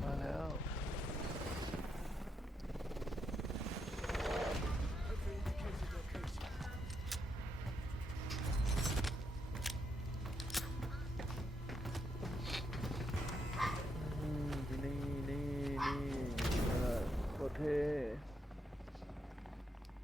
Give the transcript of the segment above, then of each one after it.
Come on out.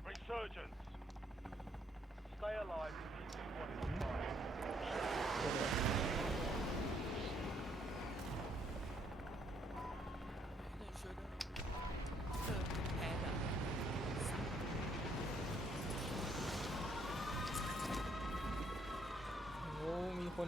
Resurgence. Stay alive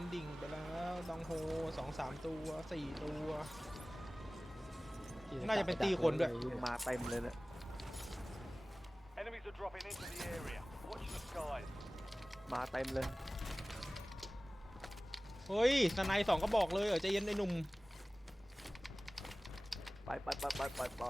นดิ่งไปแล้วดองโฮสองสามตัวสี่ตัว น่าจะเป็นตีคนด้วย มาเต็มเลยเนี่ย Enemies are dropping into the area. Watch the skies. มาเต็มเลย เฮ้ยสไนด์สองก็บอกเลยเออใจเย็นไอ้หนุ่ม ไปไปไปไปไปไป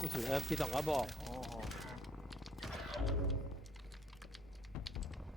กูถือเออพี่สองก็บอก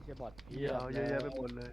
ฮียบอดเหี้ยอะเยอะแยะไปหมดเลย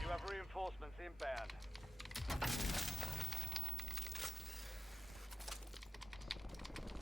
You have reinforcements inbound.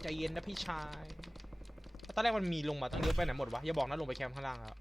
ใจเย็นนะพี่ชาย ตอนแรกมันมีลงมาตั้งเยอะไปไหนหมดวะ อย่าบอกนะลงไปแคมป์ข้างล่างแล้ว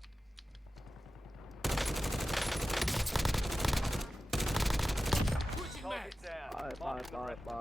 Target down. ไปไป Marking ไป the rest. ไป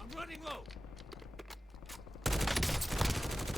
I'm running low เก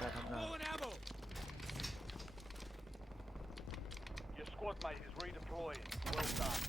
การทำงาน Low on ammo Your squad mate is redeploying. Well done.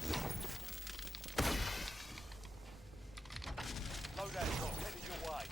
Loadout drop headed your way.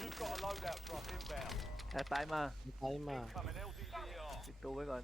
You've got a loadout drop inbound. แอร์ตายมาใช้มา Coming LDVR. ปิดตัวไว้ก่อน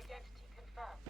Identity confirmed.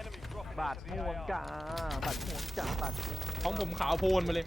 Enemy dropping บาด into the ม่วง AR. จ้าบาดม่วงจ้าบาดม่วงของผมขาวโพลนมาเลย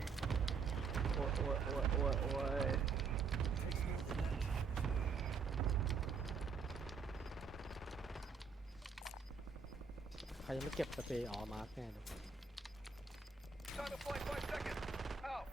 โอ้ยโอ้ยโอ้ยโอ้ยโอ้ยใครยังไม่เก็บสเปรย์อ๋อมาร์กแน่เลย Time to fight five seconds. Out.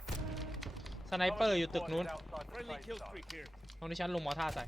สไนเปอร์อยู่ตึกนู้น Outside the friendly safe kill zone. streak here ตรงที่ฉันลงมอท่าใส่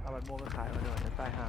เอาบาดม่วงไปขายมาหน่อยจะตายห่า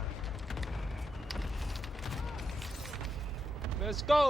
let's go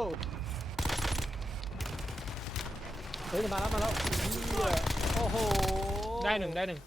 เฮ้ยมาแล้วมาแล้วเฮียโอ้โหได้หนึ่งได้หนึ่ง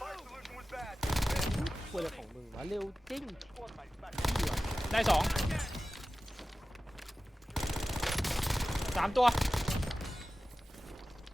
Fire solution was bad. คุยอะไรของมึงวะเร็วจริง Squad mates back. ได้สองสามตัว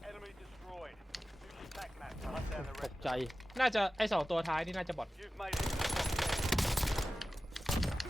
Enemy destroyed. Use your tac map to hunt down the ต rest. กใจ น่าจะไอสองตัวท้ายนี่น่าจะบอท You've made it to the top 10.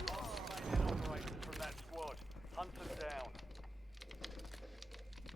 Remaining operators from that squad. Hunt them down.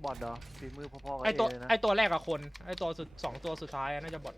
บอดเหรอฝีมือพอๆกับไอตัวเเลยนะไอตัวแรกกับคน ไอตัวสุดสองตัวสุดท้ายอะน่าจะบอท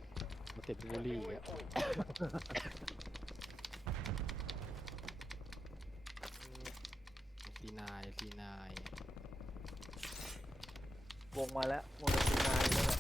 มาติดบุหรี่อีกแล้วซีนายซีนาย วงมาแล้ววงจะตีนายแล้วแหละ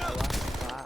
เอาวะฟ้า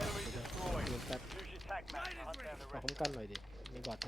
Enemy destroyed. เรียนแป๊บ Use your tac map to hunt down the มา rest. คุ้มกันหน่อยดิ มีบอด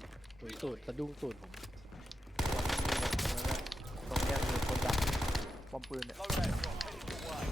ตุยตูดสะดุ้งตูดผม ปอมปืนเนี่ย Loadout drop headed your way.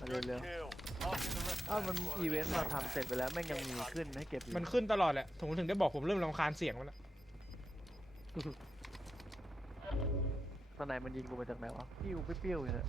มา Good เร็ว kill. Marking the rest ๆอ้าว of มัน that squad อี on เว your นต์เรา tac ทำ map. เสร็จไปแล้วแม่งยังมีขึ้นให้เก็บอยู่มันขึ้นตลอดแหละผมถึงได้บอกผมเริ่มรำคาญเสียงมันแล้วตอนไหนมันยิงกูมาจากไหนวะปิ้วเปรี้ยวๆอยู่เนี่ย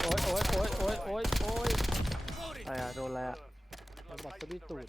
โอ้ยโอ้ยโอ้ยโอ้ยโอ้ยโอ้ย Loading อะไรอะโดนอะไรอะ มันบอดสะดุ้งตูด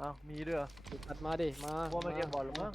อ้าวมีด้วยเหรอตูดตัดมาดิมาพวกมันเก็บบอลหรือมั้ง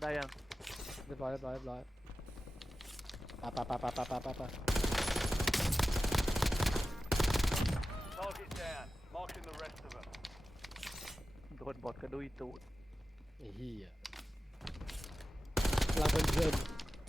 ได้ยังเรียบร้อยเรียบร้อยเรียบร้อยไปไปไปไปไปไปไป Target down. บอดกระดุยตูดไอ้เหี้ยเราเพลิน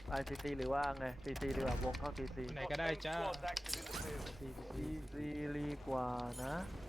ไอซีซีหรือว่าไงซีซีดีกว่าวงเข้าซีซีไหนก็ได้จ้า Squads active in the field. ๆซีซีซีซีรีกว่านะไ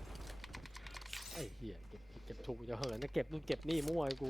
อ้เหี้ยเก็บเก็บถูกจะเหินนะเก็บนู่นเก็บนี่มั่วไอ้กู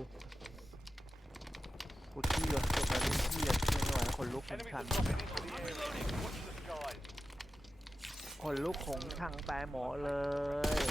กูขี้ว่ะเก็บมาเล่นขี้อะขี้ไม่ไหวแล้วขนลุกขน Enemies ชั are น dropping into the area. Watch the skies. ขนลุกของช่างแปรหมอเลย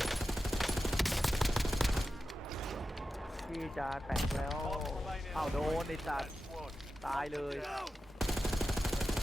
พี่จะแตกแล้ว Marks remaining อ้าว โดนในจัด that squad. ตายเลย Down.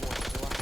ปวดเลยวะ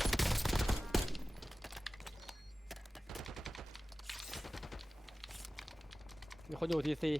มีคนอยู่ทีซี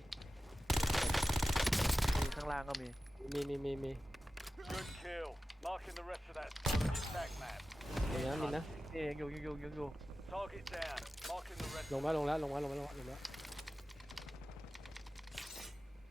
มีข้างล่างก็มี มีมีมีมี Good kill. Marking the rest of that squad on your attack map. มีนะมีนะนี่ยังอยู่ยังอยู่ยังอยู่ Target down. Marking the rest. ลงมาลงแล้วลงมาลงมาลงมาลงมา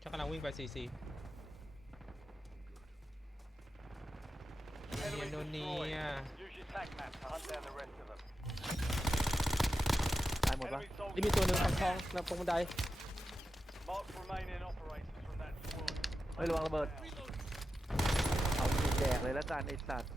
ฉันกำลังวิ่งไปซีซี Enemy โดนเนี destroyed. ย Use your attack map to hunt down the rest of them. ตายหมดปะ Enemy นี่มี soldiers ตัวหนึ่งทองทองนำตรงบันได Mark remaining operators from that squad. เฮ้ยระวังระเบิด เอาสีแดกเลยแล้วกันไอ้สัตว์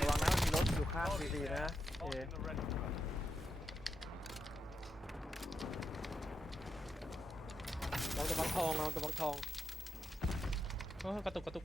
ระวังนะมันมีรถอยู่ข้างซีซีนะเอ Marking the rest of them. เราจะฟักทองเราจะฟักทองโอ้ยกระตุกกระตุก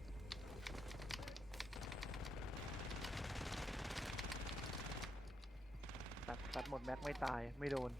ตัดตัดหมดแม็กไม่ตายไม่โดน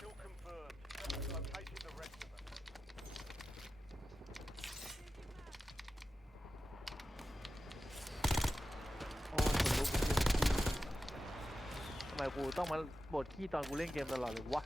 Kill confirmed. Located the rest of them. โอ้ยขนลุกทำไมกูต้องมาบดขี้ตอนกูเล่นเกมตลอดเลยวะ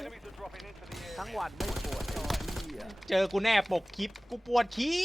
Enemies are dropping into the area. ทั้งวันไม่ปวดไอ้เหี้ยเจอกูแน่ปกคลิปกูปวดขี้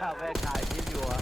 อ้าวแม่งถ่ายคลิปอยู่อะ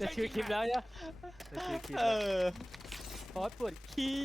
จะชื่อคลิปแล้วเนี่ยในชื่อคลิปเออะอพอสปวดขี้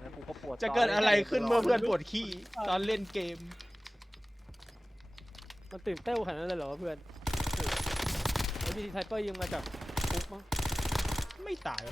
แล้วกูก็ปวดจะตนเกิดอะไรขึ้นเมื่อเพื่อนตลปวดขี้ตอนเล่นเกม มันตื่นเต้นขนาดนั้นเลยเหรอวะเพื่อนไอ้พี่ไทเปอร์ยิงมาจากคุกมั้งไม่ตาย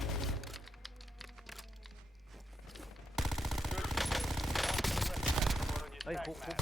เฮ้ยคุกคุก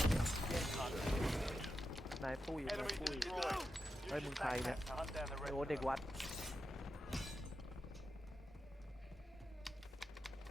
นายปุ้ยนายปุ้ย destroyed. Use Ê, your mừng attack thầy nè. map to hunt down the ไอ rest โอ of เด็กวัด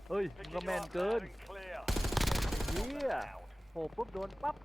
เฮ้ยมึงก็แมนเกินเฮียโผล่ปุ๊บโดนปั๊บ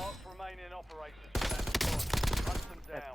Marks remaining operators from that squad. Hunt them แปล down.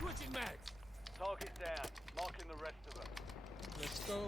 ก Target down. Marking the rest of them. let's go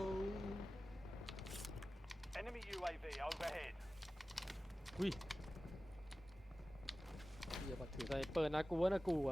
Enemy UAV overhead. อุ้ยอย่ามาถือไทเปอร์นะกลัวนะกลัว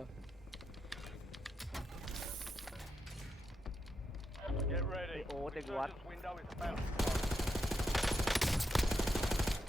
Get ready. Ê, ủa, đừng quát. Resurgence window is about to close.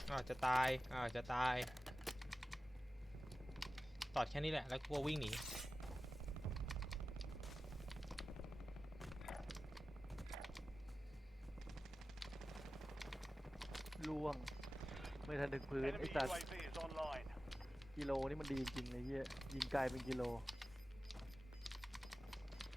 อ่าวจะตายอ่าวจะตาย ต อดแค่นี้แหละ แล้วกลัววิ่งหนีๆล่วง ไม่ทันถึงพื้นไอ Enemy สัตว์ UAV is online. กิโลนี่มันดีจริงไอ้เหี้ยยิงไกลเป็นกิโล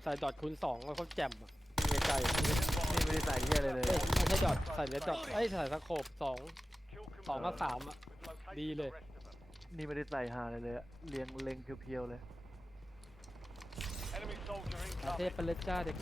ใส่ดอทคูณสองแล้วเขาแจ่มอะยิงไกลๆนี่ไม่ได้ใส่เหี้ยอะไรเลยเอ้ยไม่ใช่ดอทใส่เลดดอทเอ้ยใส่สโคปสอง Kill สองกับ confirmed. สามอะ We've located Đi the lên. rest of them. นี่ไม่ได้ใส่หาอะไรเลยอะเลียงเล็งเพียวๆเลย Enemy soldier ประเทศ incoming. ไปเลยจ้าเด็ก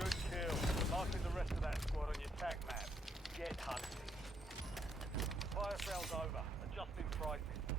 Good kill. Marking the rest of that squad on your attack map. Get hunting. Fire sales over. Adjusting pricing. ๆ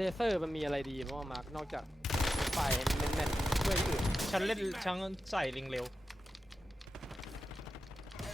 เลเซอร์มันมีอะไรดีบ้างวะมาร์กนอกจากไฟแน่นๆด้วยอื่นฉันเล่นฉันใส่ลิงเร็ว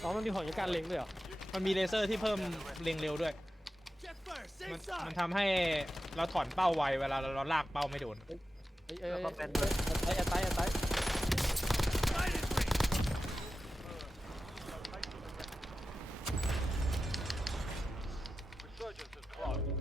อ๋อมันมีของในการเล็งด้วยเหรอมันมีเลเซอร์ที่เพิ่มเล็งเร็วด้วย มันมันทำให้เราถอนเป้าไวเวลาเราเราลากเป้าไม่โดน เอ้ยเอ้ยเอ้ยแล้วก็เอ้ยแม่นด้วยไอ้ไอ้ไอ้ไอ้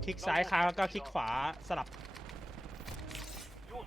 คลิกซ้ายค้างแล้วก็คลิกขวาสลับ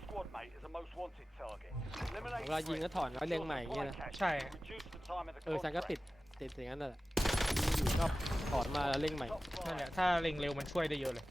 squad mate as a most wanted target. Eliminate เวลายิงก็ถอนแล้วเล็งใหม่อย่างเงี้ยนะ Supply cache. ใช่ Reduce the time of the เออฉันก็ contract. ติดติดอย่างนั้นน่ะแหละยิงอยู่ก็ถอนมาแล้วเล็งใหม่ Top นั่นแห five. ละถ้าเล็งเร็วมันช่วยได้เยอะเลย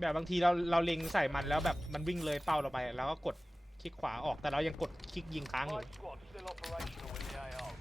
แบบบางทีเราเราเล็งใส่มันแล้วแบบมันวิ่งเลยเป้าเราไป แล้วก็กดคลิกขวาออกแต่เรายังกดคลิกยิงค้างอยู่ Five squads still operational in the AR.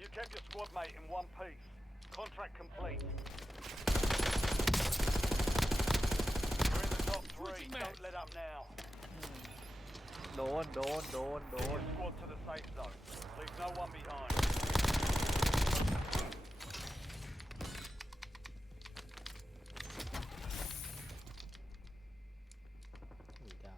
You kept your squad mate in one piece. Contract complete. You're in the top three. Don't let up now. โดน โดน โดน โด Get น your squad to the safe zone. Leave no one behind. หนีได้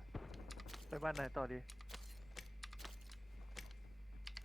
ไปบ้านไหนต่อดี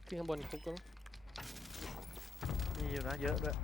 ขึ้นข้างบนคุกก็ มีอยู่นะ เยอะด้วย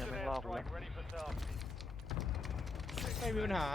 Precision men lagen, airstrike ready for targeting. ไม่มีปัญหา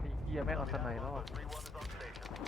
ไอ้เกียแม่งเอาสไนแล้วอะ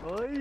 เฮ้ย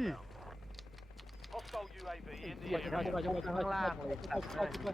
Hostile UAV in เหี้ย the จะ area. ไปจะไปจะไปข้างล่างเลยจะไปจะไป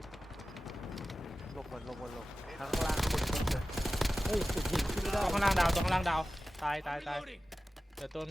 หลบก่อนหลบก่อนหลบข้างล่างบนคุกเลยเฮ้ยติดหินขึ้นไม่ได้ตัวข้างล่างดาวตัวข้างล่างดาว ตายตายตายเดี๋ยวต้น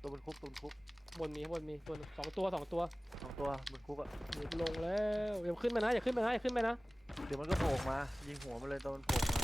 ตัวบนคุกตัวบนคุก บนมีข้างบนมีตัวหนึ่งสองตัวสองตัวสองตัวบนคุกอะหนีลงแล้วอย่าขึ้นมานะอย่าขึ้นมานะอย่าขึ้นมานะเดี๋ยวมันก็โผล่ออกมา ยิงหัวมันเลยตอนมันโผล่ออกมา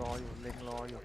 รออยู่เล็งรออยู่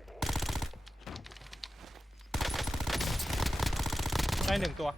ได้หนึ่งตัว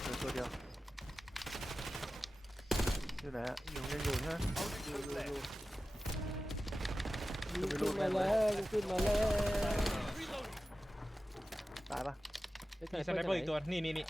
เหลือตัวเดียวอยู่ไหนฮะอยู่ยังอยู่ใช่ไหมอยู่อยู่อยู่ ยิงขึ้นมาแล้วยิงขึ้นมาแล้วตายปะเอ้ย มีสไนเปอร์อีกตัว นี่นี่นี่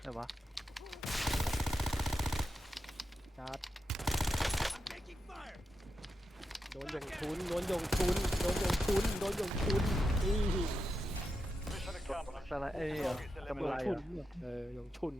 ไหนวะชาร์จโดนยงทุนโดนยงทุนโดนยงทุนโดนยงทุนนี่ Mission accomplished. สไลด์เอ้ย Targets กำไรยง eliminated. ทุนเหรอเออยงทุน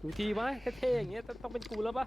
ดูทีไหมเท่ๆอย่างเงี้ยต้องต้องเป็นกูแล้วปะ